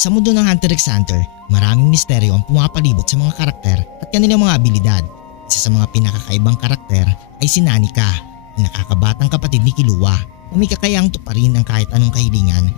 Sa mundo ng Hunter x Hunter, maraming misteryo ang pumapalibot sa mga karakter at kanilang mga abilidad. Isa sa mga pinakakaibang karakter ay si Nanika, ang nakakabatang kapatid ni Kilua na may kakayang tuparin ang kahit anong kahilingan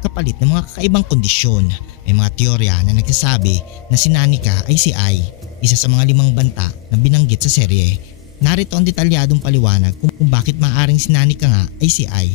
kapalit ng mga kakaibang kondisyon. May mga teorya na nagsasabi na si Nanika ay si Ai, isa sa mga limang banta na binanggit sa serye. Narito ang detalyadong paliwanag kung, bakit maaaring si Nanika nga ay si Ai.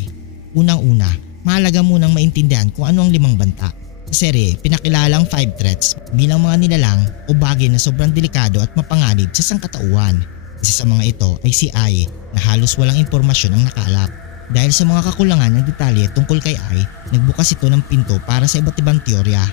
Unang-una, mahalaga munang maintindihan kung ano ang limang banta. Serye, pinakilala ang 5 threats bilang mga nilalang o bagay na sobrang delikado at mapanganib sa sangkatauhan. Isa sa mga ito ay si Ai na halos walang impormasyon ang nakalap. Dahil sa mga kakulangan ng detalye tungkol kay Ai, nagbukas ito ng pinto para sa iba't ibang teorya.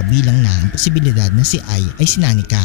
Kabilang na ang posibilidad na si Ai ay si Nanika.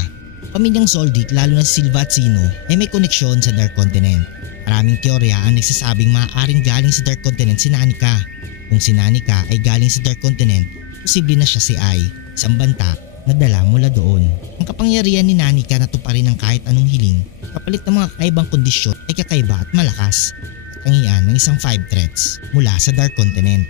Pamilyang Soldic lalo na si Silva at Sino ay may koneksyon sa Dark Continent. Maraming teorya ang nagsasabing maaaring galing sa Dark Continent si Nanika. Kung si Nanika ay galing sa Dark Continent, posible na siya si Ai, isang banta na dala mula doon. Ang kapangyarihan ni Nanika na tuparin ng kahit anong hiling kapalit ng mga kakaibang kondisyon ay kakaiba at malakas katangian ng isang 5 threats mula sa Dark Continent.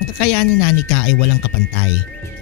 Ang kakayahan ni Nanika ay walang kapantay.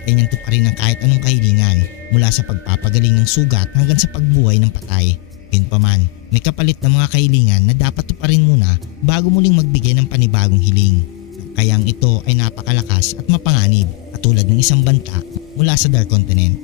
Kanyang tuparin ng kahit anong kahilingan mula sa pagpapagaling ng sugat hanggang sa pagbuhay ng patay. Gayunpaman, may kapalit na mga kahilingan na dapat tuparin muna bago muling magbigay ng panibagong hiling. Kaya ang ito ay napakalakas at mapanganib katulad ng isang banta mula sa Dark Continent.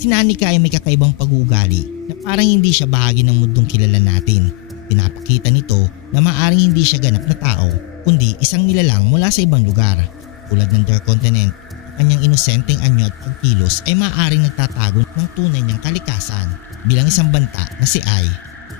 Si Nanika ay may kakaibang pag-uugali na parang hindi siya bahagi ng mundong kilala natin. Pinapakita nito na maaring hindi siya ganap na tao kundi isang nilalang mula sa ibang lugar. Tulad ng Dark Continent, ang kanyang inosenteng anyo at pagkilos ay maaring nagtatago ng tunay niyang kalikasan bilang isang banta na si Ai.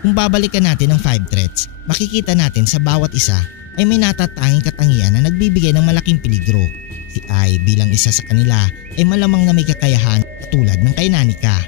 Kung babalikan natin ang 5 threats, makikita natin sa bawat isa ay may natatanging katangian na nagbibigay ng malaking peligro. Si Ai bilang isa sa kanila ay malamang na may kakayahan tulad ng kay Nanika.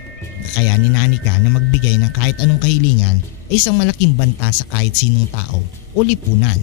Kaya ni Nanika na magbigay ng kahit anong kahilingan ay isang malaking banta sa kahit sinong tao o lipunan.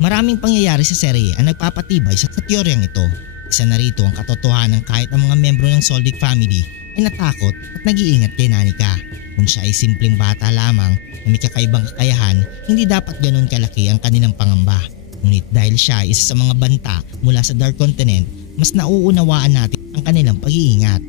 Maraming pangyayari sa serye ang nagpapatibay sa teoryang ito. Isa na rito ang katotohanan kahit ang mga membro ng Soldic family ay natakot at nag-iingat kay Nanika. Kung siya ay simpleng bata lamang na may kakaibang kakayahan, hindi dapat ganun kalaki ang kanilang pangamba. Ngunit dahil siya ay isa sa mga banta mula sa Dark Continent, mas nauunawaan natin ang kanilang pag-iingat.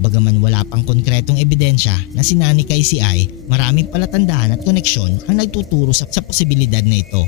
Bagaman wala pang konkretong ebidensya na si Nani kay si Ai, maraming palatandaan at koneksyon ang nagtuturo sa, sa posibilidad na ito.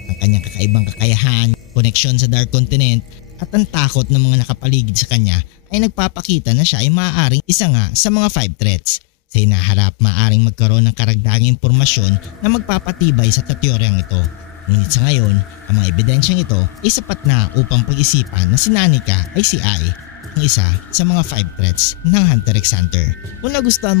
Ang kanyang kakaibang kakayahan, koneksyon sa Dark Continent at ang takot ng mga nakapaligid sa kanya ay nagpapakita na siya ay maaaring isa nga sa mga 5 threats. Sa inaharap, maaaring magkaroon ng karagdagang impormasyon na magpapatibay sa teoryang ito. Ngunit sa ngayon, ang mga ebidensyang ito ay sapat na upang pag-isipan na si Nanika ay si Ai ang isa sa mga 5 threats ng Hunter x Hunter. Kung nagustuhan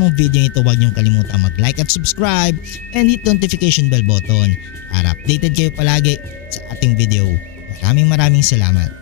mong video ito, huwag niyong kalimutan mag-like at subscribe and hit notification bell button para updated kayo palagi sa ating video. Maraming maraming salamat.